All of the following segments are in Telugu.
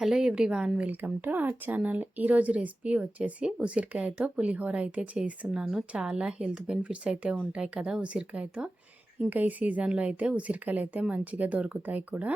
Hello everyone welcome to our channel. ఈరోజు రెసిపీ వచ్చేసి ఉసిరికాయతో పులిహోర అయితే చేస్తున్నాను. చాలా హెల్త్ బెనిఫిట్స్ అయితే ఉంటాయి కదా ఉసిరికాయతో. ఇంకా ఈ సీజన్లో అయితే ఉసిరికాయలు అయితే మంచిగా దొరుకుతాయి కూడా.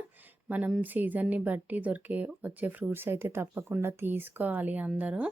మనం సీజన్ని బట్టి దొరికే వచ్చే ఫ్రూట్స్ అయితే తప్పకుండా తీసుకోవాలి అందరూ.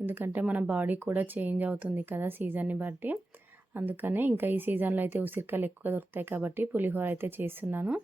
ఎందుకంటే మన బాడీ కూడా చేంజ్ అవుతుంది కదా సీజన్ని బట్టి. అందుకనే ఇంకా ఈ సీజన్లో అయితే ఉసిరికాయలు ఎక్కువ దొరుకుతాయి కాబట్టి పులిహోర అయితే చేస్తున్నాను.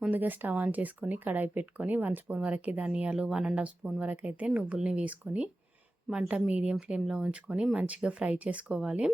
ముందుగా స్టవ్ ఆన్ చేసుకొని కడాయి పెట్టుకొని వన్ స్పూన్ వరకు ధనియాలు వన్ అండ్ హాఫ్ స్పూన్ వరకు అయితే నువ్వుల్ని వేసుకొని మంట మీడియం ఫ్లేమ్లో ఉంచుకొని మంచిగా ఫ్రై చేసుకోవాలి.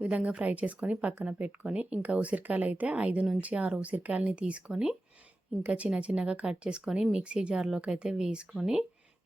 ఈ విధంగా ఫ్రై చేసుకొని పక్కన పెట్టుకొని ఇంకా ఉసిరికాయలు అయితే ఐదు నుంచి ఆరు ఉసిరికాయలని తీసుకొని ఇంకా చిన్న చిన్నగా కట్ చేసుకొని మిక్సీ జార్లోకి అయితే వేసుకొని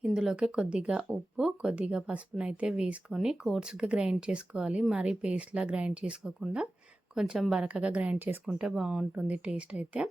ఇందులోకి కొద్దిగా ఉప్పు కొద్దిగా పసుపునైతే వేసుకొని కోర్స్గా గ్రైండ్ చేసుకోవాలి. మరీ పేస్ట్లా గ్రైండ్ చేసుకోకుండా కొంచెం బరకగా గ్రైండ్ చేసుకుంటే బాగుంటుంది టేస్ట్ అయితే.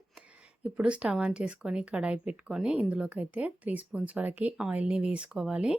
ఇప్పుడు స్టవ్ ఆన్ చేసుకొని కడాయి పెట్టుకొని ఇందులోకి అయితే త్రీ స్పూన్స్ వరకు ఆయిల్ని వేసుకోవాలి.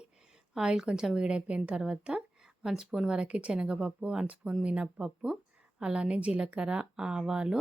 ఆయిల్ కొంచెం వేడైపోయిన తర్వాత వన్ స్పూన్ వరకు శనగపప్పు వన్ స్పూన్ మినప్పప్పు అలానే జీలకర్ర ఆవాలు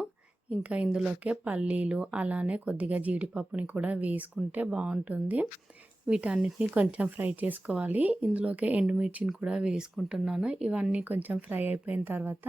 ఇంకా ఇందులోకే పల్లీలు అలానే కొద్దిగా జీడిపప్పుని కూడా వేసుకుంటే బాగుంటుంది. వీటన్నిటిని కొంచెం ఫ్రై చేసుకోవాలి. ఇందులోకి ఎండుమిర్చిని కూడా వేసుకుంటున్నాను. ఇవన్నీ కొంచెం ఫ్రై అయిపోయిన తర్వాత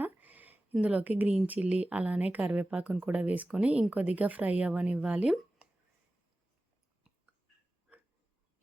ఇందులోకి గ్రీన్ చిల్లీ అలానే కరివేపాకును కూడా వేసుకొని ఇంకొద్దిగా ఫ్రై అవ్వనివ్వాలి.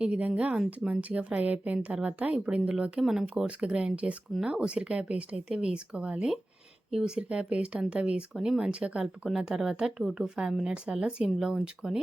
ఈ విధంగా మంచిగా ఫ్రై అయిపోయిన తర్వాత ఇప్పుడు ఇందులోకి మనం కోర్స్కి గ్రైండ్ చేసుకున్న ఉసిరికాయ పేస్ట్ అయితే వేసుకోవాలి. ఈ ఉసిరికాయ పేస్ట్ అంతా వేసుకొని మంచిగా కలుపుకున్న తర్వాత టూ టు ఫైవ్ మినిట్స్ అలా సిమ్లో ఉంచుకొని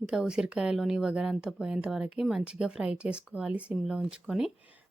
ఇంకా ఉసిరికాయలోని వగరంతా పోయేంత వరకు మంచిగా ఫ్రై చేసుకోవాలి సిమ్లో ఉంచుకొని.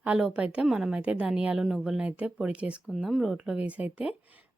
ఆ లోపైతే మనమైతే ధనియాలు నువ్వులను అయితే పొడి చేసుకుందాం. రోట్లో వేసి అయితే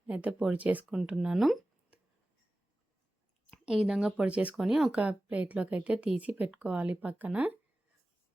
అయితే పొడి చేసుకుంటున్నాను. ఈ విధంగా పొడి చేసుకొని ఒక ప్లేట్లోకి అయితే తీసి పెట్టుకోవాలి పక్కన.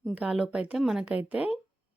ఇంకా లోపు అయితే మనకైతే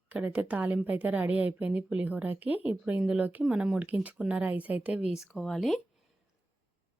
ఇక్కడైతే తాలింపు అయితే రెడీ అయిపోయింది పులిహోరకి. ఇప్పుడు ఇందులోకి మనం ఉడికించుకున్న రైస్ అయితే వేసుకోవాలి.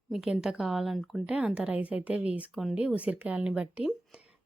మీకు ఎంత కావాలనుకుంటే అంత రైస్ అయితే వేసుకోండి ఉసిరికాయలని బట్టి.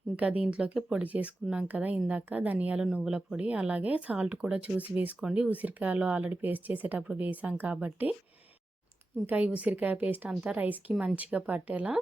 ఇంకా దీంట్లోకి పొడి చేసుకున్నాం కదా ఇందాక. ధనియాలు నువ్వుల పొడి అలాగే సాల్ట్ కూడా చూసి వేసుకోండి. ఉసిరికాయలో ఆల్రెడీ పేస్ట్ చేసేటప్పుడు వేసాం కాబట్టి. ఇంకా ఈ ఉసిరికాయ పేస్ట్ అంతా రైస్కి మంచిగా పట్టేలా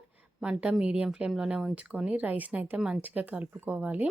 మంట మీడియం ఫ్లేమ్లోనే ఉంచుకొని రైస్ని అయితే మంచిగా కలుపుకోవాలి.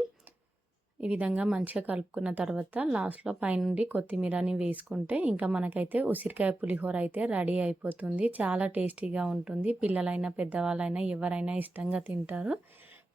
ఈ విధంగా మంచిగా కలుపుకున్న తర్వాత లాస్ట్లో పైనుండి కొత్తిమీరని వేసుకుంటే ఇంకా మనకైతే ఉసిరికాయ పులిహోర అయితే రెడీ అయిపోతుంది. చాలా టేస్టీగా ఉంటుంది. పిల్లలైనా పెద్దవాళ్ళైనా ఎవరైనా ఇష్టంగా తింటారు.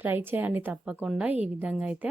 ట్రై చేయండి తప్పకుండా ఈ విధంగా అయితే.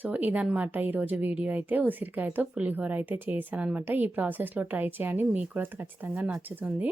సో ఇదనమాట ఈరోజు వీడియో అయితే. ఉసిరికాయతో పులిహోర అయితే చేశాను అనమాట ఈ ప్రాసెస్లో ట్రై చేయండి. మీకు కూడా ఖచ్చితంగా నచ్చుతుంది.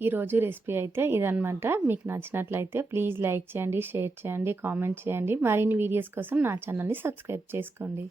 ఈరోజు రెసిపీ అయితే ఇదనమాట మీకు నచ్చినట్లయితే ప్లీజ్ లైక్ చేయండి షేర్ చేయండి కామెంట్ చేయండి. మరిన్ని వీడియోస్ కోసం నా ఛానల్ని సబ్స్క్రైబ్ చేసుకోండి.